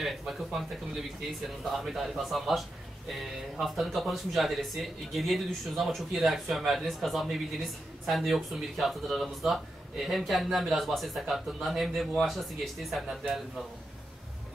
Evet, Vakıfbank takımıyla birlikteyiz. Yanımda Ahmet Arif Hasan var. Ee, haftanın kapanış mücadelesi. E, Geriye de düştünüz ama çok iyi reaksiyon verdiniz. Kazanmayı bildiniz. Sen de yoksun bir iki haftadır aramızda. Ee, hem kendinden biraz bahset sakatlığından hem de bu maç nasıl geçti senden alalım.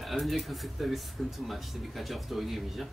Ya Önce kasıkta bir sıkıntım var. İşte birkaç hafta oynayamayacağım.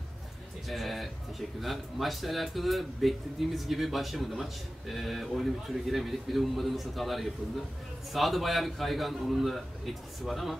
Ee, teşekkürler. Maçla alakalı beklediğimiz gibi başlamadı maç. Ee, oyuna bir türlü giremedik. Bir de ummadığımız hatalar yapıldı. Sağda bayağı bir kaygan, onun da etkisi var ama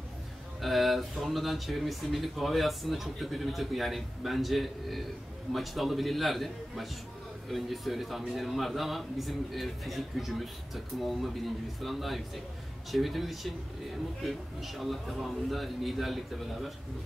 e, sonradan çevirmesi Milli Huawei aslında çok da kötü bir takım. Yani bence e, maçı da alabilirlerdi. Maç öncesi öyle tahminlerim vardı ama bizim e, fizik gücümüz, takım olma bilincimiz falan daha yüksek. Çevirdiğimiz için e, mutluyum. İnşallah devamında liderlikle beraber bu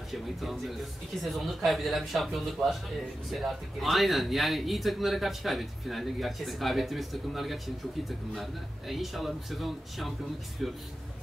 taşımayı tamamlarız. İki sezondur kaybedilen bir şampiyonluk var. Ee, bu sene artık gelecek. Aynen yani iyi takımlara karşı kaybettik finalde. Gerçekten Kesinlikle. kaybettiğimiz takımlar gerçekten çok iyi takımlardı. E, inşallah bu sezon şampiyonluk istiyoruz.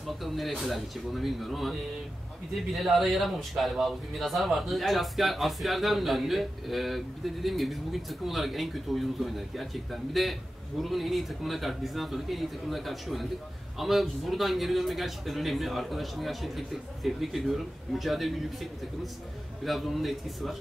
Bakalım nereye kadar gidecek onu bilmiyorum ama. Ee, bir de Bilal'i ara yaramamış galiba. Bugün bir nazar vardı. Yani asker, askerden döndü. Ee, bir de dediğim gibi biz bugün takım olarak en kötü oyunumuzu oynadık gerçekten. Bir de grubun en iyi takımına karşı, bizden sonraki en iyi takımına karşı oynadık. Ama buradan geri dönme gerçekten önemli. Arkadaşlarımı gerçekten tek tek tebrik ediyorum. Mücadele gücü yüksek bir takımız. Biraz onun da etkisi var.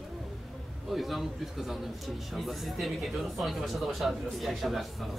O yüzden mutluyuz kazandığımız için Biz inşallah. de sizi tebrik ediyoruz. Sonraki maçta da başarılar diliyoruz. İyi akşamlar. Sağ olun.